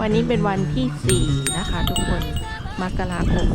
วันนี้เป็นวันที่ 4 นะคะ ทุกคนมกราคม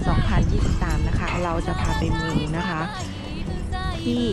2023 นะคะ เราจะพาไปมูนะคะ ที่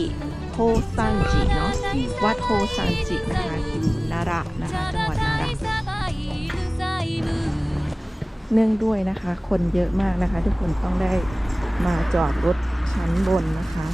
โฮซันจิเนาะวัดโฮซันจินะคะอยู่นาระนะคะ จังหวัดนาระเนื่องด้วยนะคะ คนเยอะมากนะคะ ทุกคนต้องได้มาจอดรถชั้นบนนะคะ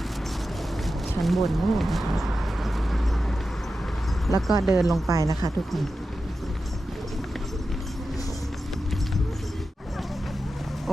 ชั้นบนนู่นนะคะ แล้วก็เดินลงไปนะคะ ทุกคน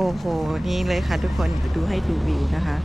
อ้โห นี่เลยค่ะทุกคนดูให้ดูวิวนะคะ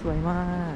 สวยมาก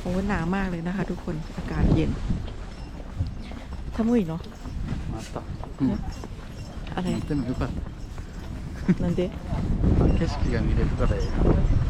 โอ้หนาวมากเลยนะคะ ทุกคนอากาศเย็นทำมุยเนาะ あった。うん。 อะไร でもよかっ นั่นเด้ た。景色が見れるからいいな。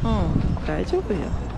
อืม大丈夫よ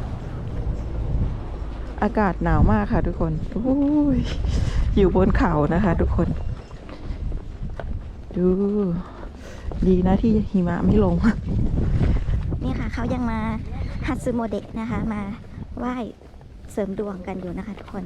อากาศหนาวมากค่ะทุกคนโอ้ยอยู่บนเขานะคะ ทุกคน ดู ดีนะที่หิมะไม่ลง นี่ค่ะ เขายังมาฮัตสึโมเดะนะคะ มาไหว้เสริมดวงกันอยู่นะคะ ทุกคน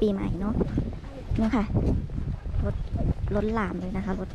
ปีใหม่เนาะนี่ค่ะ รถล้นหลามเลยนะคะ รถ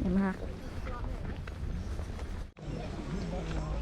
เยอะมาก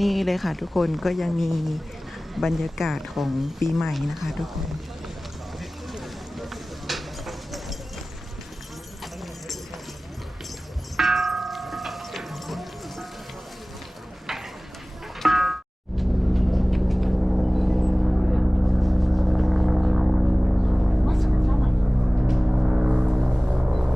นี่เลยค่ะทุกคนก็ยังมี บรรยากาศของปีใหม่นะคะทุกคน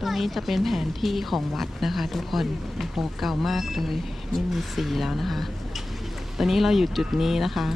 ตรงนี้จะเป็นแผนที่ของวัดนะคะทุกคนโอ้โหเก่ามากเลย ไม่มีสีแล้วนะคะ อนนี้เราอยู่จุดนี้นะคะ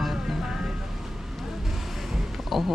วัดนะโอ้โห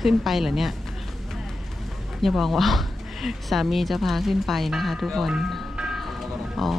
ขึ้นไปเหรอเนี่ย อย่าบอกว่า สามีจะพาขึ้นไปนะคะทุกคน อ๋อ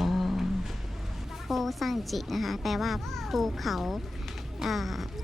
โฮซังจินะคะ แปลว่าภูเขาอ่า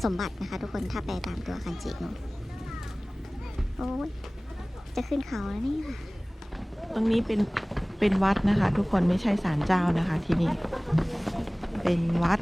สมบัตินะคะ ทุกคนถ้าแปลตามตัวคันจิเนาะโอ้ยจะขึ้นเขาแล้วนี่ค่ะ ตรงนี้เป็น เป็นวัดนะคะ ทุกคนไม่ใช่ศาลเจ้านะคะ ที่นี่ เป็นวัด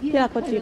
ที่รักこっち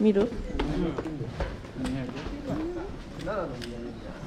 見る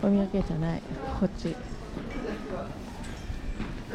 お土産じゃないこっち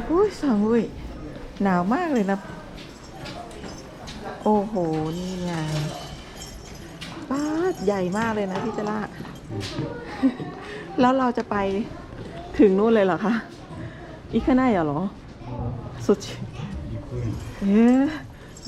อุ้ย寒い หนาวมากเลยนะ โอ้โห นี่ไงบ้าใหญ่มากเลยนะพี่เจระแล้วเราจะไปถึงนู่นเลยเหรอคะอีกข้างหน้าหรอสุดเอ๊ย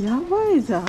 ยาวไปจ้ะ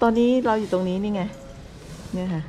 ตอนนี้เราอยู่ตรงนี้นี่ไง เนี่ยค่ะ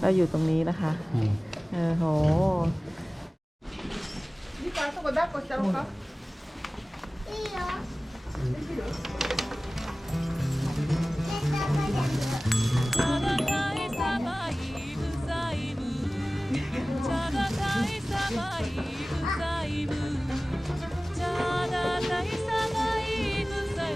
เราอยู่ตรงนี้นะคะเออโห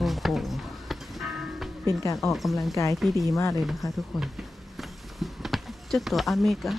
โอ้โหเป็นการออกกำลังกายที่ดีมากเลยนะคะทุกคน จุดตัวอเมริกา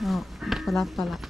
เนาะปลับปลับ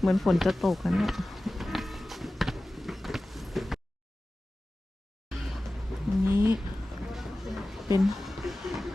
เหมือนฝนจะตกกันเนี่ยอันนี้เป็น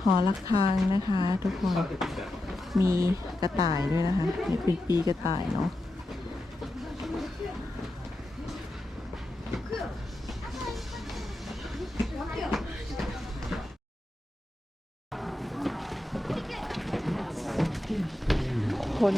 หอระฆังนะคะ ทุกคนมีกระต่ายด้วยนะคะนี่เป็นปีกระต่ายเนาะ คน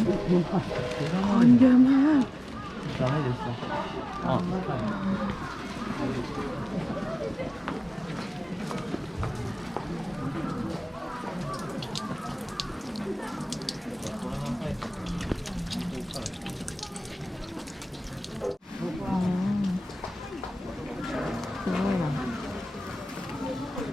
คนเยอะมาก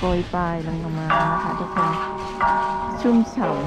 โปรยปลายลงมานะคะทุกคนชุ่มฉ่ำ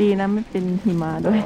ดีนะไม่เป็นหิมะด้วย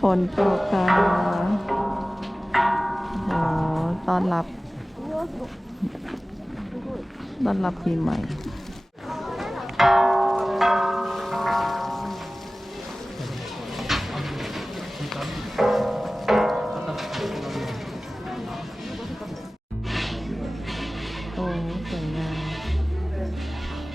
ฝนตกค่ะโอ้ต้อนรับ ต้อนรับปีใหม่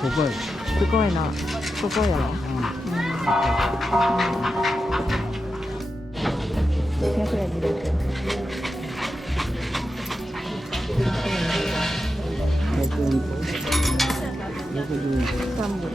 ここや。すごいな。すごいやろ。100円入れて100円60円3本で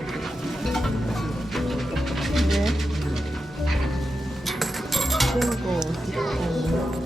全部を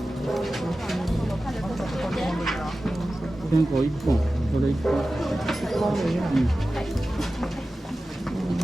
線香1本それ1本1本でいいのうん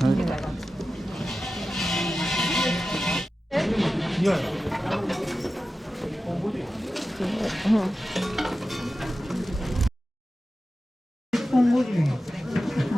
はい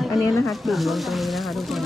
อันนี้นะคะจุ่มลงตรงนี้นะคะทุกคน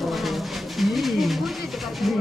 โอ้ดู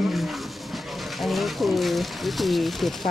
อันนี้คือวิธีจุดไฟ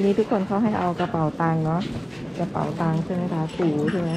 ทีนี้ทุกคนเขาให้เอากระเป๋าตังค์เนาะกระเป๋าตังค์ใช่ไหมคะถูใช่ไหม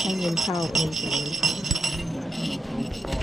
ให้เงินเข้าเงินถู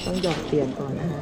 ต้องหยอกเปลี่ยนก่อนนะคะ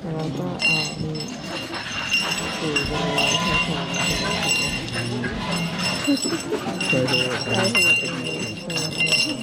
แล้วก็เอานี่ถูไปให้ถูใช่ถูใช่ถู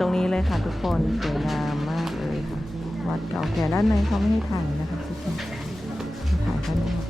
ตรงนี้เลยค่ะทุกคนสวยงามมากเลยค่ะวัดเก่าแก่ด้านในเขาไม่ให้ถ่ายนะคะทุกคนถ่ายด้านนอก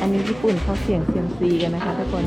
อันนี้ญี่ปุ่นเขาเสี่ยงเซียมซีกันนะคะทุกคน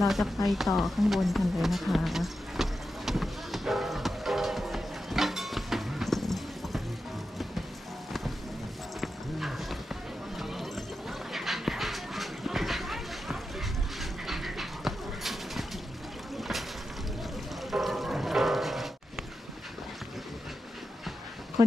เราจะไปต่อข้างบนกันเลยนะคะ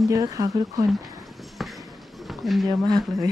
คนเยอะค่ะทุกคน คนเยอะมากเลย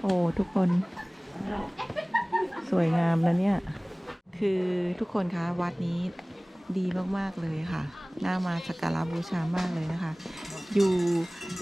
โอ้ทุกคนสวยงามนะเนี่ย คือทุกคนคะวัดนี้ดีมาก ๆ เลยค่ะ น่ามาสักการะบูชามากเลยนะคะ อยู่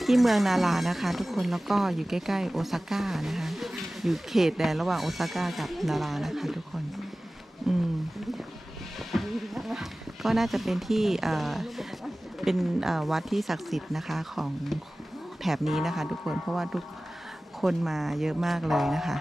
ที่เมืองนารานะคะ ทุกคนแล้วก็อยู่ใกล้ๆโอซาก้านะคะ อยู่เขตแดนระหว่างโอซาก้ากับนารานะคะ ทุกคน อืม ก็น่าจะเป็นที่เอ่อเป็นเอ่อวัดที่ศักดิ์สิทธิ์นะคะของแถบนี้นะคะ ทุกคนเพราะว่าทุกคนมาเยอะมากเลยนะคะ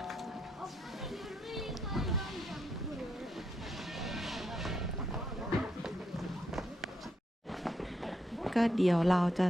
ก็เดี๋ยวเราจะ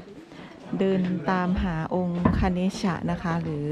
เดินตามหาองค์คเนชะนะคะ หรือ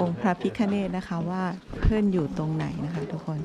องค์พระพิคเนตนะคะว่าเพื่อนอยู่ตรงไหนนะคะทุกคน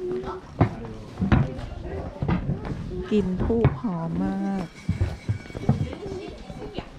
กินทูบหอมมาก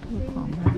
ทูบหอมมาก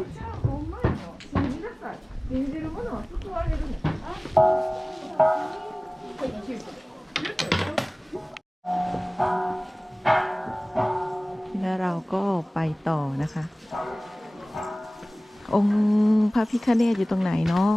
พิคเนตอยู่ตรงไหนเนาะ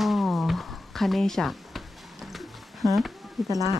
คาเนชาฮะพิจาระ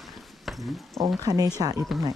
องค์คาเนชาอยู่ตรงไหน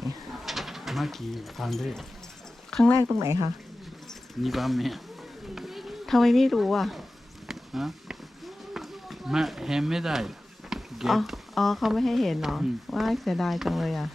เมื่อกี้ครั้งแรกครั้งแรกตรงไหนคะนี่บ้าเแม่ทำไมไม่รู้อะฮะไม่เห็นไม่ได้อ๋อเขาไม่ให้เห็นเนาะว่าเสียดายจังเลยอะ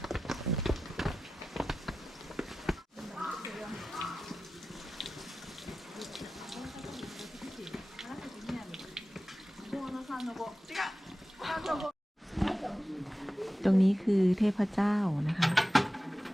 ตรงนี้คือเทพเจ้านะคะ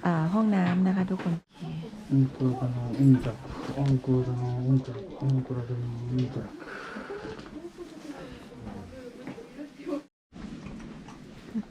อ่า ห้องน้ำนะคะ ทุกคนองค์กุะนาองค์จักองค์กุะนาองค์จักองค์กุะนาองค์จัก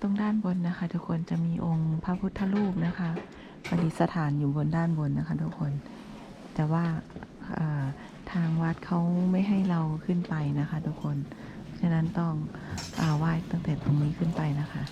ตรงด้านบนนะคะ ทุกคนจะมีองค์พระพุทธรูปนะคะประดิษฐานอยู่บนด้านบนนะคะ ทุกคน แต่ว่าทางวัดเขาไม่ให้เราขึ้นไปนะคะ ทุกคน ฉะนั้นต้องอาไหว้ตั้งแต่ตรงนี้ขึ้นไปนะคะ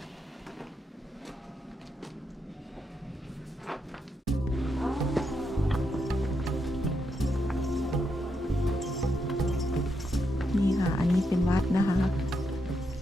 นี่ค่ะ อันนี้เป็นวัดนะคะ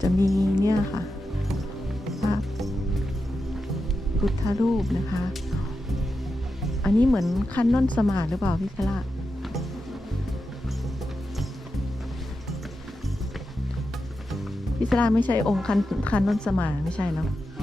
จะมีเนี่ยค่ะพระพุทธรูปนะคะ อันนี้เหมือนคันนนสมาหรือเปล่าพี่สละ สละไม่ใช่องค์คันคันนนสมาธิไม่ใช่เนาะ あ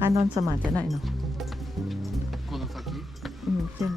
คันนนสมาธิจะไหนเนาะ この先 อืมเส้น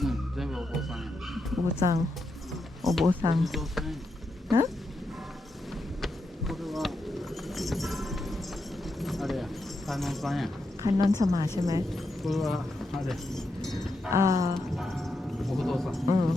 うん全部お坊さんや โอโบซัง โอโบซัง お坊さんやなこれはあれや観音さんや คันนนสมาธิใช่ไหม これはあれ อ่า お不動さん อืม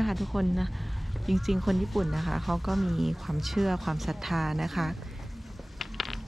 เนี่ยค่ะทุกคนนะจริง ๆ คนญี่ปุ่นนะคะเขาก็มีความเชื่อความศรัทธานะคะ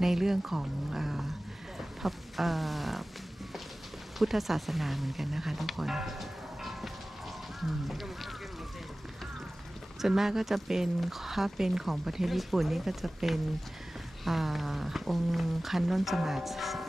ในเรื่องของอพ,อพุทธศาสนาเหมือนกันนะคะทุกคนส่วนมากก็จะเป็นถ้าเป็นของประเทศญี่ปุ่นนี่ก็จะเป็นอองค์คันนนสมา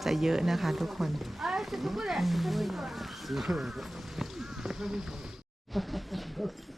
จะเยอะนะคะทุกคนอ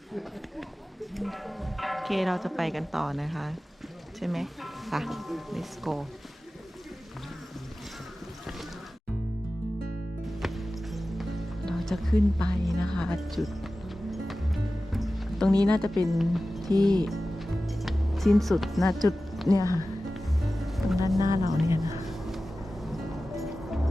โอเคเราจะไปกันต่อนะคะ ใช่ไหมไป let's go เราจะขึ้นไปนะคะจุด ตรงนี้น่าจะเป็นที่สิ้นสุดนะจุดเนี่ยค่ะ ตรงด้านหน้าเราเนี่ยนะ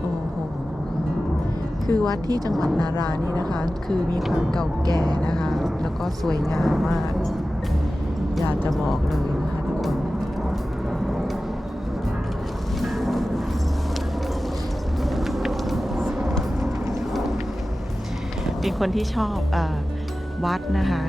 โอ้โห คือวัดที่จังหวัดนารานี่นะคะ คือมีความเก่าแก่นะคะ แล้วก็สวยงามมาก อยากจะบอกเลยนะคะทุกคน เป็นคนที่ชอบอวัดนะคะ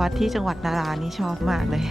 วัดที่จังหวัดนารานี่ชอบมากเลย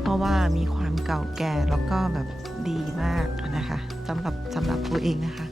เพราะว่ามีความเก่าแก่แล้วก็แบบดีมากนะคะสำหรับสำหรับตัวเองนะคะ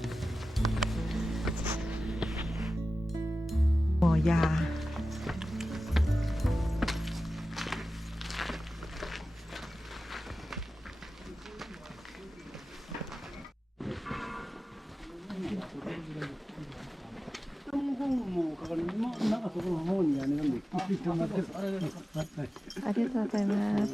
ますあれはいありがとうございます。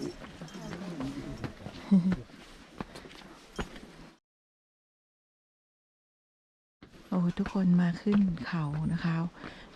โอ้ทุกคนมาขึ้นเขานะคะ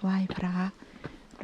ไหว้พระ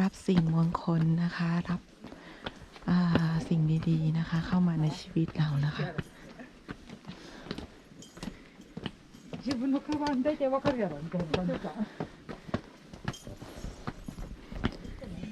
รับสิ่งมงคลนะคะ รับอ่าสิ่งดีๆนะคะ เข้ามาในชีวิตเรานะคะ 自分のカバン大体わかるやろみたいな感じか。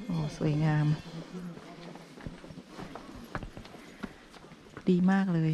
โอ้สวยงาม ดีมากเลย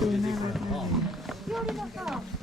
ดูน่ารักมากเลย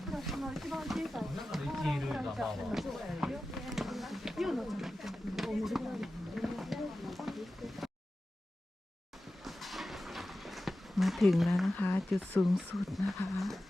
มาถึงแล้วนะคะ จุดสูงสุดนะคะ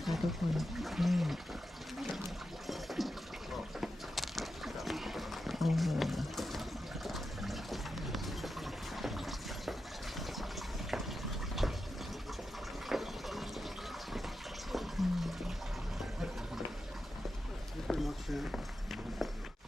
นะคะทุกคนนี่โอ้โห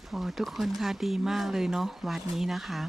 พอทุกคนค่ะดีมากเลยเนาะวัดนี้นะคะ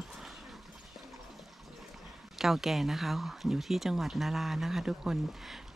เก่าแก่นะคะ อยู่ที่จังหวัดนารานะคะ ทุกคน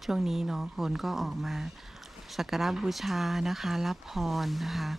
ช่วงนี้เนาะคนก็ออกมาสักการะบูชานะคะ รับพรนะคะ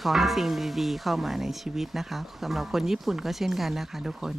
ขอให้สิ่งดีๆ เข้ามาในชีวิตนะคะสำหรับคนญี่ปุ่นก็เช่นกันนะคะ ทุกคน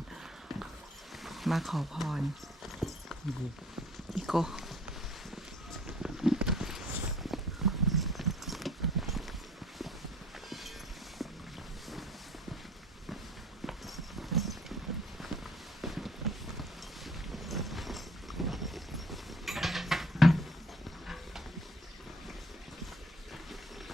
มาขอพรอิโก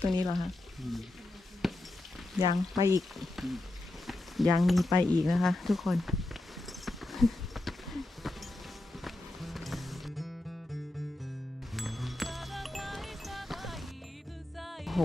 ตรงนี้เหรอคะยังไปอีก ยังมีไปอีกนะคะ ทุกคนโห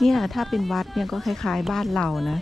เนี่ยถ้าเป็นวัดเนี่ยก็คล้าย ๆ บ้านเรานะ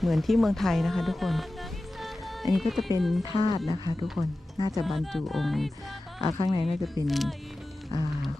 เหมือนที่เมืองไทยนะคะ ทุกคน อันนี้ก็จะเป็นธาตุนะคะ ทุกคนน่าจะบรรจุองค์อ่าข้างในน่าจะเป็น อ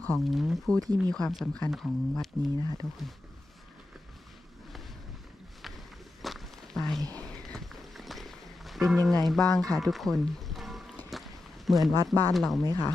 ของผู้ที่มีความสำคัญของวัดนี้นะคะทุกคน ไป เป็นยังไงบ้างคะทุกคน เหมือนวัดบ้านเราไหมคะ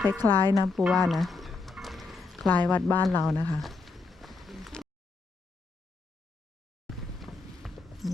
คล้ายๆนะปูว่านะ คล้ายวัดบ้านเรานะคะ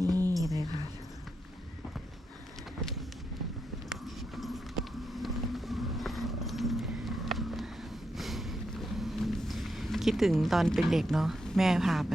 นี่เลยค่ะ คิดถึงตอนเป็นเด็กเนาะแม่พาไป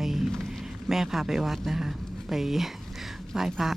แม่พาไปวัดนะคะ ไปไหว้พระ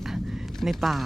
ในป่า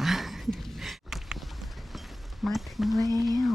มาถึงแล้ว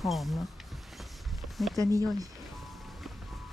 หอมเนาะめっちゃ匂い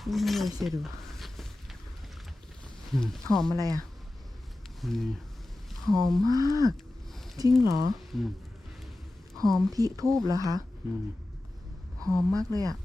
いい匂いしてるわ うん หอมอะไรอ่ะ うん หอมมาก จริงเหรอ うん หอมที่ทูบเหรอคะ うん หอมมากเลยอ่ะอืม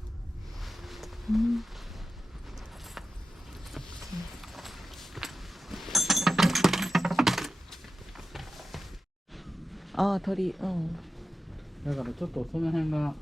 ああ鳥うんだからちょっとその辺が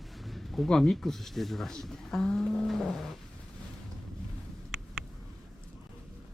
ここはミックスしてるらしいね อ่า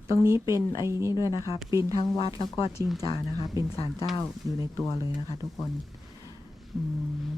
ตรงนี้เป็นไอ้นี่ด้วยนะคะเป็นทั้งวัดแล้วก็จิงจานะคะ เป็นศาลเจ้าอยู่ในตัวเลยนะคะ ทุกคน อืม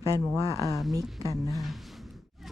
แฟนบอกว่าเออมิกกันนะคะ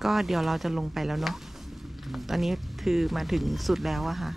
ก็เดี๋ยวเราจะลงไปแล้วเนาะ ตอนนี้คือมาถึงสุดแล้วอะค่ะ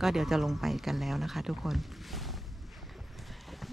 ก็เดี๋ยวจะลงไปกันแล้วนะคะ ทุกคน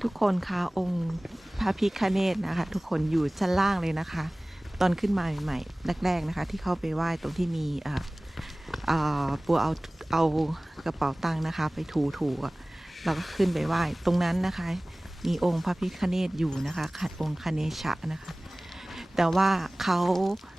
ทุกคนคะองค์พระพิคเนตนะคะ ทุกคนอยู่ชั้นล่างเลยนะคะ ตอนขึ้นมาใหม่ๆแรก ๆนะคะ ที่เข้าไปไหว้ตรงที่มีอ่าอ่าปัวเอาเอากระเป๋าตังค์นะคะ ไปถูถูๆอะเราก็ขึ้นไปไหว้ตรงนั้นนะคะ มีองค์พระพิคเนตอยู่นะคะขัดองค์คเนชะนะคะ แต่ว่าเขา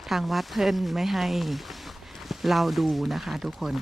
ทางวัดเพิ่นไม่ให้เราดูนะคะทุกคน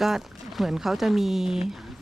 ก็เหมือนเขาจะมี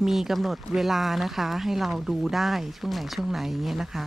มีกำหนดเวลานะคะ ให้เราดูได้ช่วงไหนช่วงไหนเงี้ยนะคะ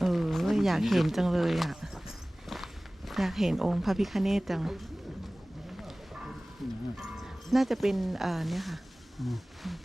เอออยากเห็นจังเลยอะ่ะ อยากเห็นองค์พระพิฆเนศจัง น่าจะเป็นเออเนี่ยค่ะอืม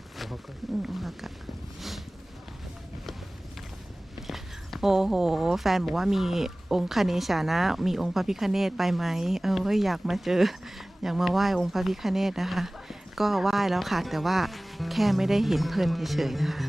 อืมอากะ โอ้โห แฟนบอกว่ามีองค์คเนชานะ มีองค์พระพิคเนตไปไหมเอออยากมาเจอ อยากมาไหว้องค์พระพิคเนตนะคะ ก็ไหว้แล้วค่ะ แต่ว่าแค่ไม่ได้เห็นเพลินเฉยๆนะคะ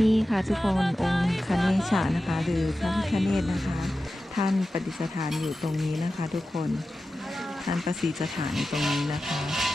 นี่ค่ะทุกคนองค์คเนชานะคะ หรือพระพิคเนตนะคะ ท่านปฏิสถานอยู่ตรงนี้นะคะ ทุกคน ท่านประสีสถานอยู่ตรงนี้นะคะ